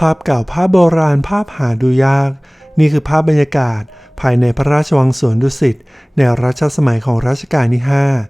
ภาพเก่าภาพโบราณภาพหาดูยาก นี่คือภาพบรรยากาศ ภายในพระราชวังสวนดุสิตในรัชสมัยของรัชกาลที่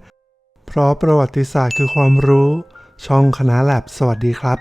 5 เพราะประวัติศาสตร์คือความรู้ ช่องคณะแลบสวัสดีครับ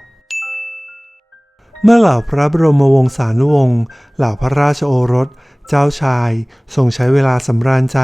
เมื่อเหล่าพระบรมวงศานุวงศ์เหล่าพระราชโอรส เจ้าชาย ทรงใช้เวลาสำราญใจ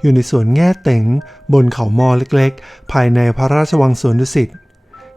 อยู่ในสวนแง่เต๋งบนเขามอเล็กๆ ภายในพระราชวังสวนดุสิต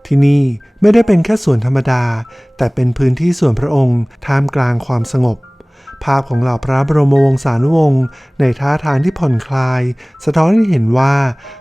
ที่นี่ไม่ได้เป็นแค่สวนธรรมดา แต่เป็นพื้นที่ส่วนพระองค์ท่ามกลางความสงบ ภาพของเหล่าพระบรมวงศานุวงศ์ในท่าทางที่ผ่อนคลาย สะท้อนให้เห็นว่า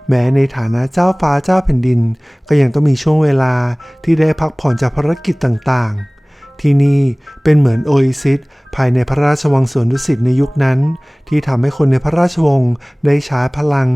แม้ในฐานะเจ้าฟ้าเจ้าแผ่นดิน ก็ยังต้องมีช่วงเวลาที่ได้พักผ่อนจากภารกิจต่างๆ ที่นี่เป็นเหมือนโอเอซิสภายในพระราชวังสวนดุสิตในยุคนั้น ที่ทำให้คนในพระราชวงศ์ได้ชาร์จพลัง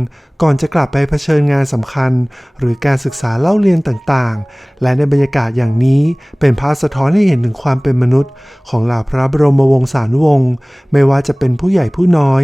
ก่อนจะกลับไปเผชิญงานสำคัญ หรือการศึกษาเล่าเรียนต่างๆ และในบรรยากาศอย่างนี้เป็นภาพสะท้อนให้เห็นถึงความเป็นมนุษย์ ของเหล่าพระบรมวงศานุวงศ์ไม่ว่าจะเป็นผู้ใหญ่ผู้น้อย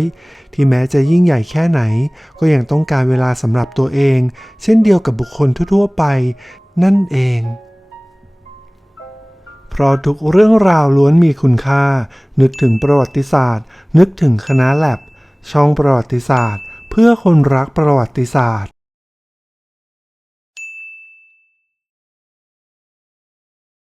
ที่แม้จะยิ่งใหญ่แค่ไหน ก็ยังต้องการเวลาสำหรับตัวเอง เช่นเดียวกับบุคคลทั่วๆไป นั่นเอง เพราะทุกเรื่องราวล้วนมีคุณค่า นึกถึงประวัติศาสตร์ นึกถึงคณะแลบ ช่องประวัติศาสตร์ เพื่อคนรักประวัติศาสตร์